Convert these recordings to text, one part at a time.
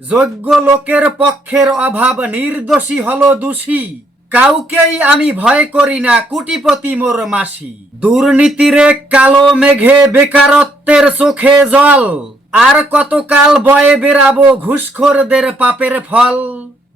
যোগ্য লোকের পক্ষের অভাব নির্দোষী হলো দোষী। কাউকেই আমি ভয় করি না, কুটিপতি মোর মাসি। দুর্নীতিরে কালো মেঘে বেকারত্বের চোখে জল। আর কতকাল বয়ে বেরাবো ঘুষখোরদের পাপের ফল?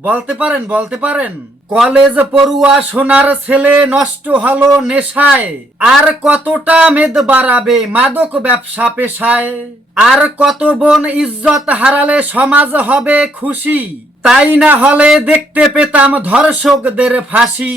বলতে পারেন বলতে পারেন। কলেজ পড়ুয়া সোনার ছেলে নষ্ট হলো নেশায়। আর কতটা মেদ বাড়াবে মাদক ব্যবসা পেশায়। আর কত বোন ইজ্জত হারালে সমাজ হবে খুশি। তাই না হলে দেখতে পেতাম ধর্ষকদের ফাঁসি।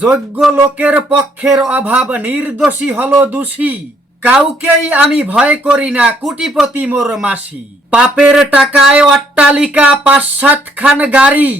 যোগ্য লোকের পক্ষের অভাব নির্দোষী হলো দোষী। কাউকেই আমি ভয় করি না, কুটিপতি মোর মাসি। পাপের টাকায় অট্টালিকা পাঁচ সাত খান গাড়ি।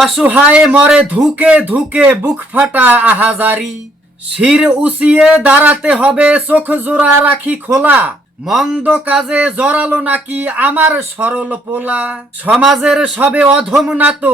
অসহায়ে মরে ধুকে ধুকে বুক ফাটা আহাজারি। শির উসিয়ে দাঁড়াতে হবে, চোখ জোড়া রাখি খোলা। মন্দ কাজে জড়ালো নাকি আমার সরল পোলা। সমাজের সবে অধম না তো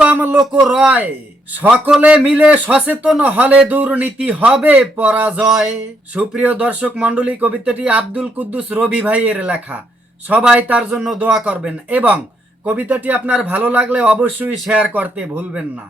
উত্তম লোক রয়। সকলে মিলে সচেতন হলে দুর্নীতি হবে পরাজয়। সুপ্রিয় দর্শক মণ্ডলী, কবিতাটি আব্দুল কুদ্দুস রবি ভাইয়ের লেখা। সবাই তার জন্য দোয়া করবেন এবং কবিতাটি আপনার ভালো লাগলে অবশ্যই শেয়ার করতে ভুলবেন না।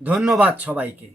ধন্যবাদ সবাইকে।